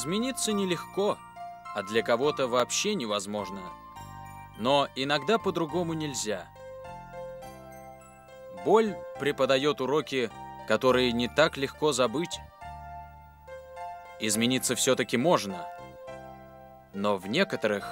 Измениться нелегко, а для кого-то вообще невозможно. Но иногда по-другому нельзя. Боль преподает уроки, которые не так легко забыть. Измениться все-таки можно, но в некоторых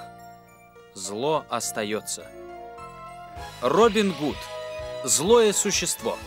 зло остается. Робин Гуд. Злое существо.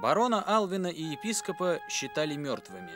Барона Алвина и епископа считали мертвыми,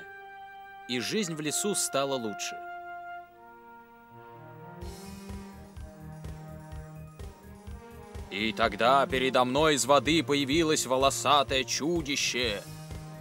и жизнь в лесу стала лучше. И тогда передо мной из воды появилось волосатое чудище.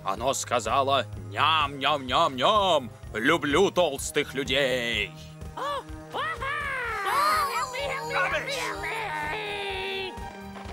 Оно сказала «Ням-ням-ням-ням! Люблю толстых людей!»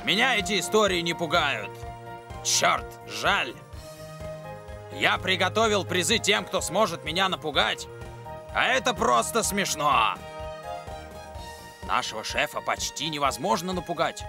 Меня эти истории не пугают. Черт, жаль. Я приготовил призы тем, кто сможет меня напугать. А это просто смешно. Нашего шефа почти невозможно напугать.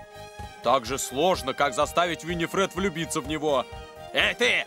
Так же сложно, как заставить Виннифред влюбиться в него. Эй, ты!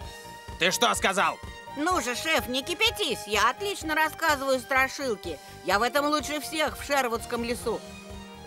Ты что сказал? Ну же, шеф, не кипятись. Я отлично рассказываю страшилки. Я в этом лучше всех в Шервудском лесу.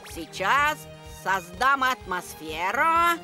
Сейчас создам атмосферу.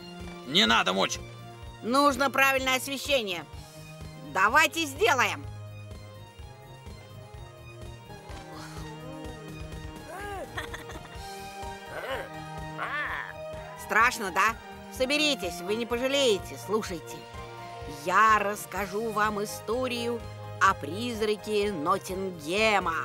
Не надо, Муч. Нужно правильное освещение. Давайте сделаем. Страшно, да? Соберитесь, вы не пожалеете. Слушайте. Я расскажу вам историю о призраке Ноттингема.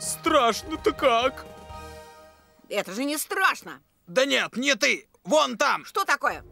Страшно-то как? Это же не страшно. Да нет, не ты! Вон там! Что такое?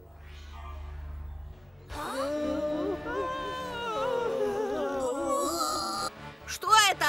Что это?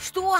Что?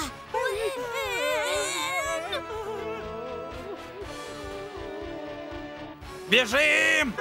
Бежим!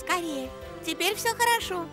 Скорее, теперь все хорошо.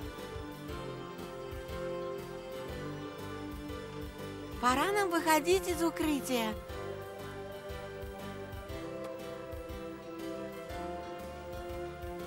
Пора нам выходить из укрытия.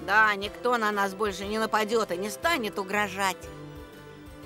Да, никто на нас больше не нападет и не станет угрожать.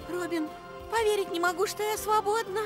Робин, поверить не могу, что я свободна.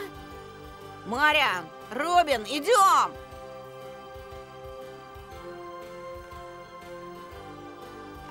Мариан, Робин, идем!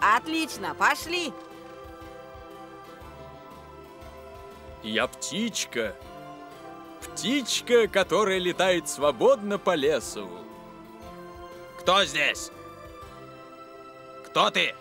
Отлично, пошли! Я птичка. Птичка, которая летает свободно по лесу. Кто здесь? Кто ты?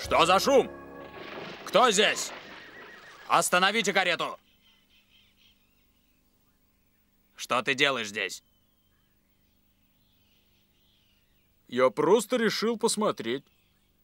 Что за шум? Кто здесь? Остановите карету! Что ты делаешь здесь? Я просто решил посмотреть.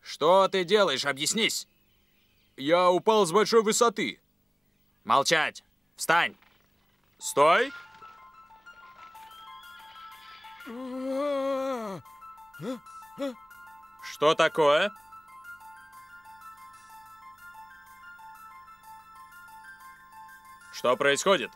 Что ты делаешь? Объяснись. Я упал с большой высоты. Молчать. Встань. Стой. Что такое? Что происходит?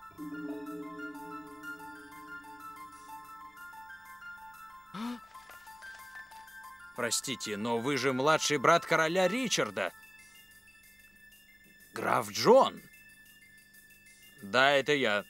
Простите, но вы же младший брат короля Ричарда. Граф Джон. Да, это я.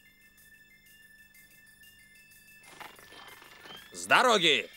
С дороги!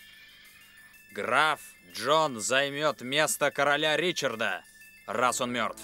Граф Джон займет место короля Ричарда, раз он мертв.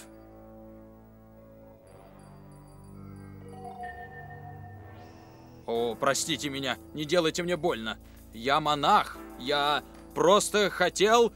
О, простите меня, не делайте мне больно. Я монах, я просто хотел...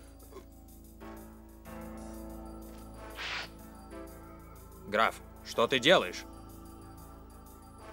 Граф, что ты делаешь?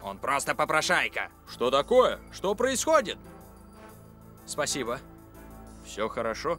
Он просто попрошайка. Что такое? Что происходит? Спасибо. Все хорошо?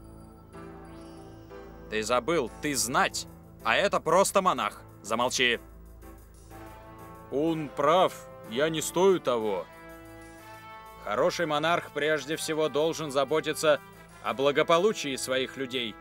Ты забыл, ты знать, а это просто монах. Замолчи. Он прав, я не стою того. Хороший монарх прежде всего должен заботиться о благополучии своих людей,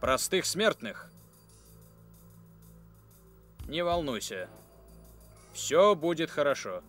простых смертных. Не волнуйся. Все будет хорошо.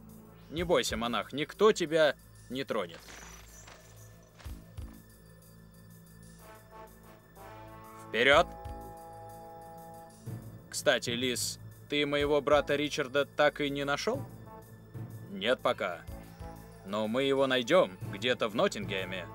Не бойся, монах, никто тебя не тронет. Вперед! Кстати, Лис, ты моего брата Ричарда так и не нашел? Нет пока. Но мы его найдем где-то в Ноттингеме.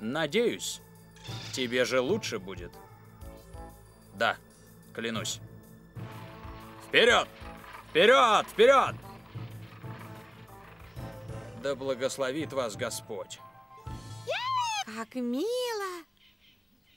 Надеюсь, тебе же лучше будет. Да, клянусь. Вперед! Вперед! Вперед! Да благословит вас Господь. Как мило!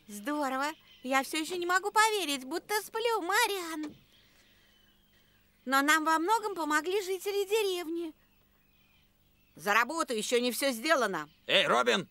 Здорово! Я все еще не могу поверить, будто сплю, Мариан. Но нам во многом помогли жители деревни. За работу еще не все сделано. Эй, Робин!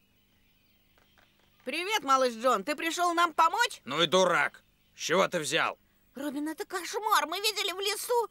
Привет, малыш Джон. Ты пришел нам помочь? Ну и дурак. С чего ты взял? Робин, это кошмар. Мы видели в лесу.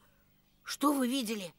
Что вы видели?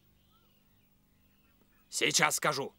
Сейчас скажу.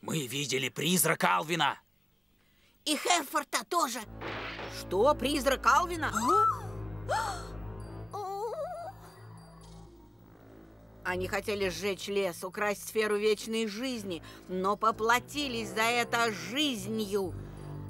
Мы видели призрак Алвина. И Хеффорта тоже. Что, призрак Алвина? Они хотели сжечь лес, украсть сферу вечной жизни, но поплатились за это жизнью.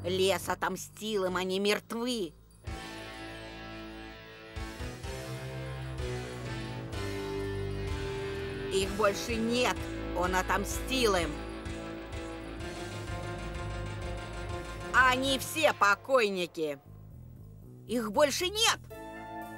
Лес отомстил им, они мертвы. Их больше нет, он отомстил им. Они все покойники. Их больше нет.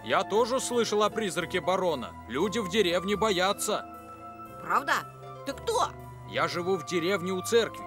Я тоже слышал о призраке барона. Люди в деревне боятся. Правда? Ты кто? Я живу в деревне у церкви.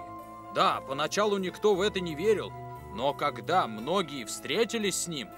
Да, поначалу никто в это не верил, но когда многие встретились с ним...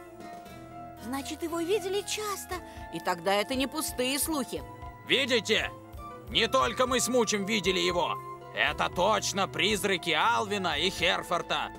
Значит, его видели часто, и тогда это не пустые слухи. Видите? Не только мы с Мучем видели его. Это точно призраки Алвина и Херфорта.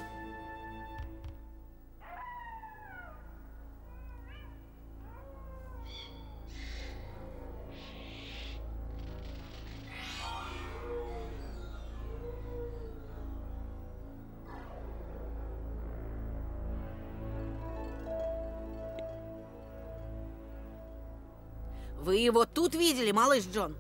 Его тут видели, малыш Джон?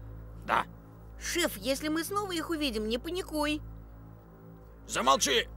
Да. Шеф, если мы снова их увидим, не паникуй. Замолчи!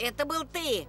Это был ты.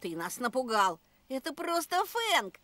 Ты нас напугал. Это просто Фэнк.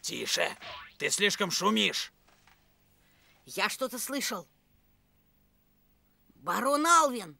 Тише. Ты слишком шумишь. Я что-то слышал. Барон Алвин.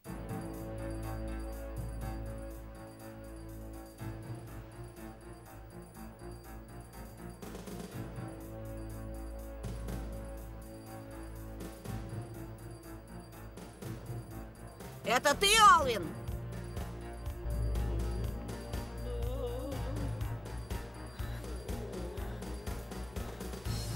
Это ты, Алвин?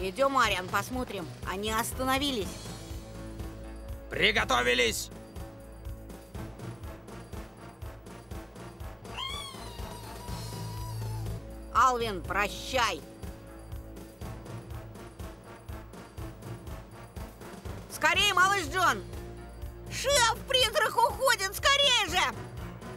Идем, Ариан, посмотрим. Они остановились. Приготовились! Алвин, прощай. Скорее, малыш Джон! Шеф, призрак уходит! Скорее же!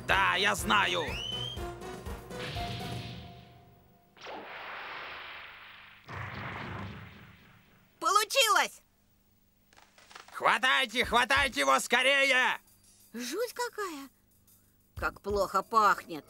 Да, я знаю. Получилось! Хватайте, хватайте его скорее! Жуть какая! Как плохо пахнет!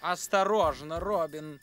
Осторожно, Робин.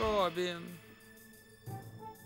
Робин.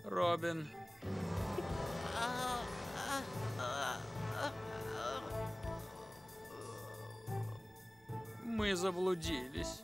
Робин. Мы заблудились.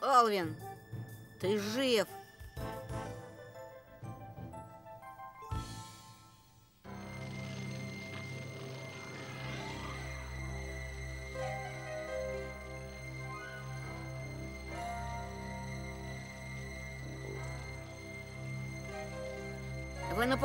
Алвин, ты жив.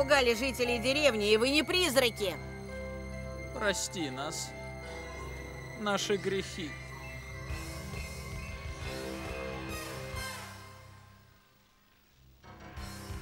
Напугали жителей деревни, и вы не призраки. Прости нас. Наши грехи.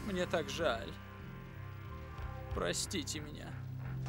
Мне так жаль. Простите меня.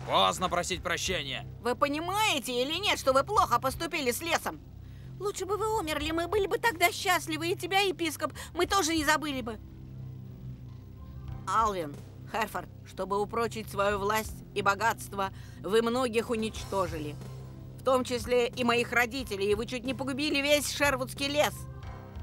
Поздно просить прощения. Вы понимаете или нет, что вы плохо поступили с лесом? Лучше бы вы умерли, мы были бы тогда счастливы, и тебя, епископ, мы тоже не забыли бы. Алвин, Херфорд, чтобы упрочить свою власть и богатство, вы многих уничтожили. В том числе и моих родителей, и вы чуть не погубили весь Шервудский лес.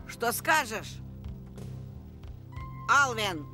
Что скажешь? Алвин!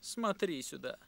Смотри сюда.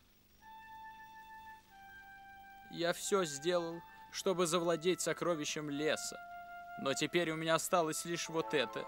Я все сделал, чтобы завладеть сокровищем леса. Но теперь у меня осталось лишь вот это.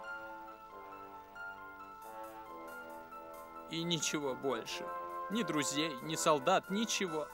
И ничего больше. Ни друзей, ни солдат, ничего.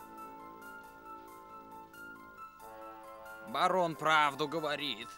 Барон правду говорит.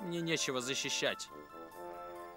Мне нечего защищать.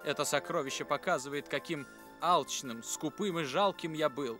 Это сокровище показывает, каким алчным, скупым и жалким я был.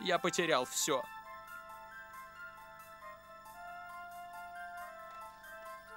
Я потерял все.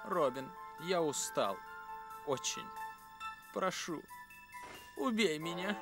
Робин, я устал. Очень. Прошу, убей меня.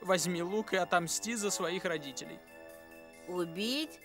Возьми лук и отомсти за своих родителей. Убить?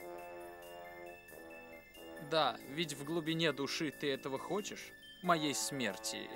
Да, ведь в глубине души ты этого хочешь? Моей смерти.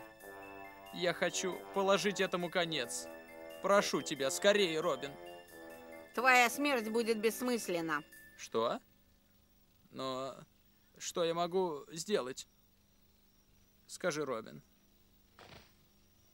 Я хочу положить этому конец. Прошу тебя, скорее, Робин. Твоя смерть будет бессмысленна. Что? Но что я могу сделать? Скажи, Робин.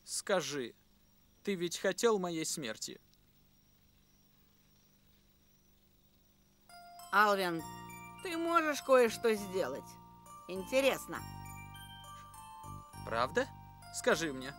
Скажи, ты ведь хотел моей смерти? Алвин, ты можешь кое-что сделать. Интересно. Правда? Скажи мне.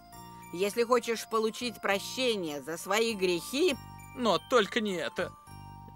Если хочешь получить прощение за свои грехи, Но только не это.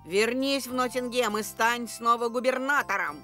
вернись в Ноттингем и стань снова губернатором.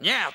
Нет!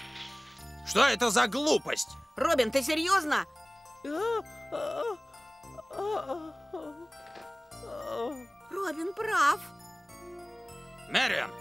Что это за глупость? Робин, ты серьезно? Мэриан,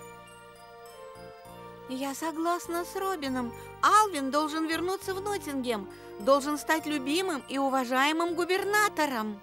Я согласна с Робином. Алвин должен вернуться в Ноттингем, должен стать любимым и уважаемым губернатором.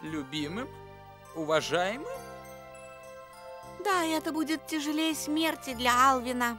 любимым? Уважаемым? Да, это будет тяжелее смерти для Алвина.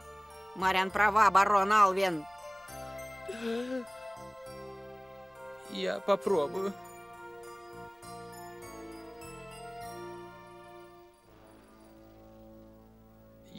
Мариан права, барон Алвин. Я попробую.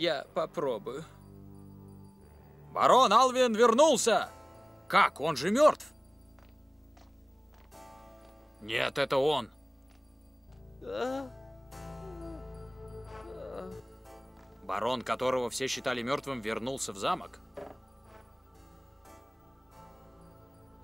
Я попробую. Барон Алвин вернулся! Как? Он же мертв? Нет, это он. Барон, которого все считали мертвым, вернулся в замок.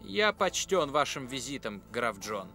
Я почтен вашим визитом, граф Джон.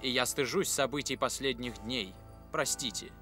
И я стыжусь событий последних дней. Простите.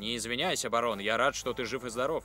Не извиняйся, барон, я рад, что ты жив и здоров.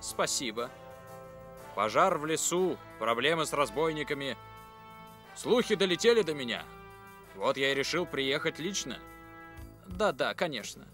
Спасибо. Пожар в лесу, проблемы с разбойниками. Слухи долетели до меня. Вот я и решил приехать лично. Да-да, конечно.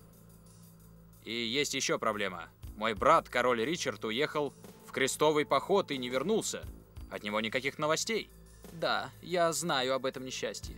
И есть еще проблема. Мой брат, король Ричард, уехал в крестовый поход и не вернулся. От него никаких новостей. Да, я знаю об этом несчастье.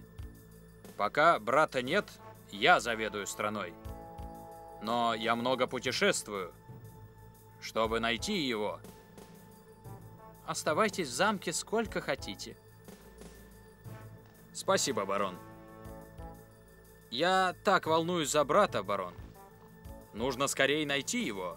Пока брата нет, я заведую страной. Но я много путешествую. Чтобы найти его... Оставайтесь в замке сколько хотите. Спасибо, барон. Я так волнуюсь за брата, барон. Нужно скорее найти его.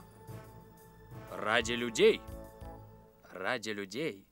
Ради людей. Ради людей.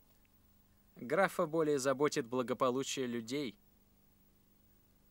Графа более заботит благополучие людей,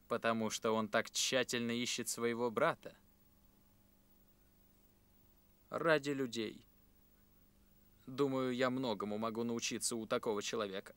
потому что он так тщательно ищет своего брата. Ради людей. Думаю, я многому могу научиться у такого человека.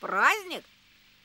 Праздник?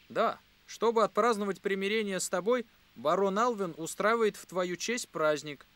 Да, чтобы отпраздновать примирение с тобой, барон Алвин устраивает в твою честь праздник.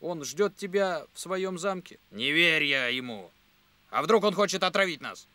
Он ждет тебя в своем замке. Не верь я ему. А вдруг он хочет отравить нас?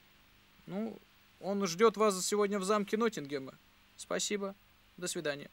Ну, он ждет вас сегодня в замке Ноттингема. Спасибо. До свидания.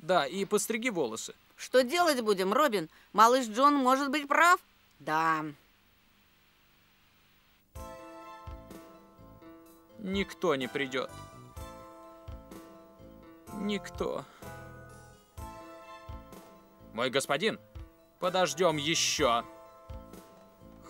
Да, и постриги волосы. Что делать будем, Робин? Малыш Джон может быть прав? Да. Никто не придет. Никто. Мой господин, подождем еще.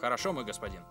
Хорошо, мой господин.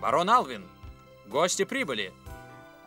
Барон Алвин, гости прибыли.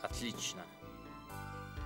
Отлично.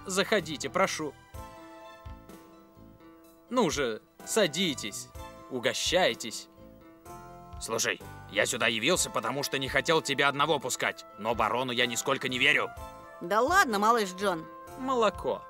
Заходите, прошу. Ну же, садитесь, угощайтесь. Слушай, я сюда явился, потому что не хотел тебя одного пускать, но барону я нисколько не верю. Да ладно, малыш Джон. Молоко.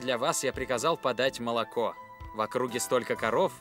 Для вас я приказал подать молоко. В округе столько коров,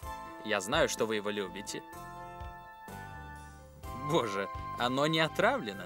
я знаю, что вы его любите. Боже, оно не отравлено.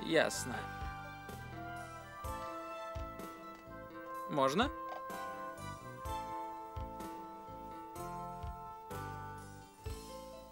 Ясно. Можно?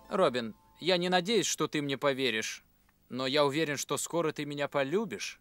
Робин, я не надеюсь, что ты мне поверишь, но я уверен, что скоро ты меня полюбишь.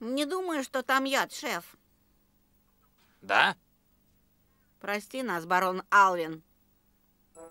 Не думаю, что там яд, шеф. Да? Прости нас, барон Алвин.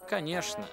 Конечно.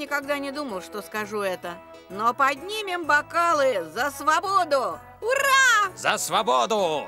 Никогда не думал, что скажу это. Но поднимем бокалы за свободу! Ура! За свободу!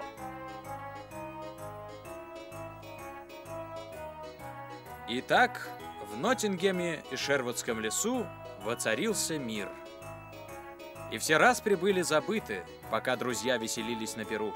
Итак, в Ноттингеме и Шервудском лесу воцарился мир. И все раз прибыли забыты, пока друзья веселились на перу.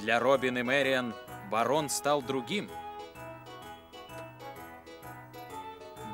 Для Робин и Мэриан барон стал другим.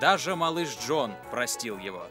Даже малыш Джон простил его.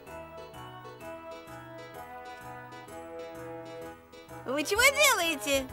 Вы чего делаете?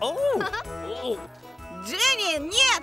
Дженни, нет!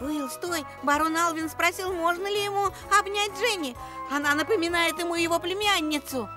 Уилл, стой! Барон Алвин спросил, можно ли ему обнять Дженни. Она напоминает ему его племянницу.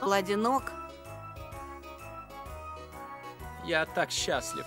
Был одинок. Я так счастлив.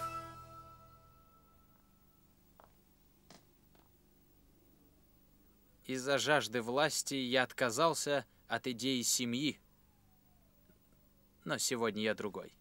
Из-за жажды власти я отказался от идеи семьи. Но сегодня я другой.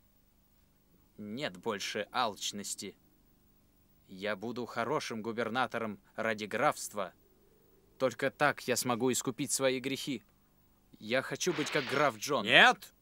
Нет больше алчности. Я буду хорошим губернатором ради графства. Только так я смогу искупить свои грехи. Я хочу быть как граф Джон. Нет!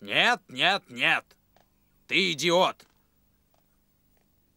Нет, нет, нет! Ты идиот!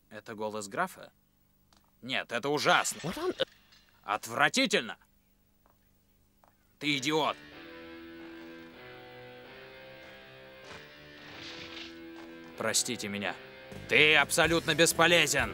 Это голос графа? Нет, это ужасно. Отвратительно! Ты идиот! Простите меня. Ты абсолютно бесполезен.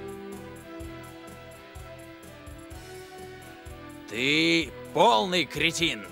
Ты полный кретин.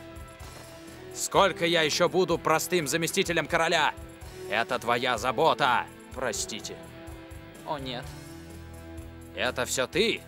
Сколько я еще буду простым заместителем короля? Это твоя забота. Простите. О, нет. Это все ты?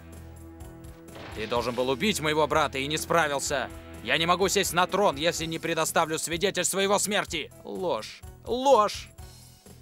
Ты должен был убить моего брата и не справился. Я не могу сесть на трон, если не предоставлю свидетельство его смерти. Ложь. Ложь.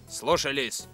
Слушай, Лис,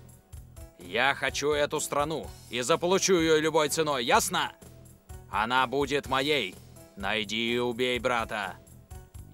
я хочу эту страну и заполучу ее любой ценой, ясно? Она будет моей. Найди и убей брата.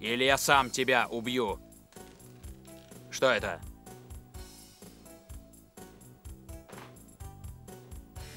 Или я сам тебя убью. Что это?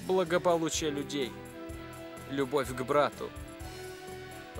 Благополучие людей. Любовь к брату.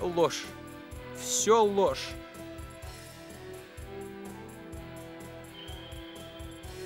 Ложь. Все ложь.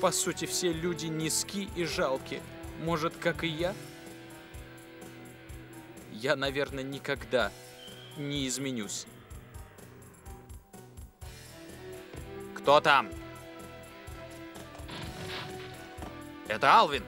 По сути, все люди низки и жалки. Может, как и я? Я, наверное, никогда не изменюсь. Кто там? Это Алвин.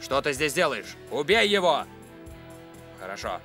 Что ты здесь делаешь? Убей его! Хорошо.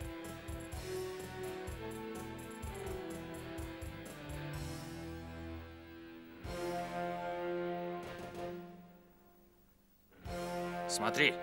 Смотри.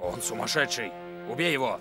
Он сумасшедший. Убей его.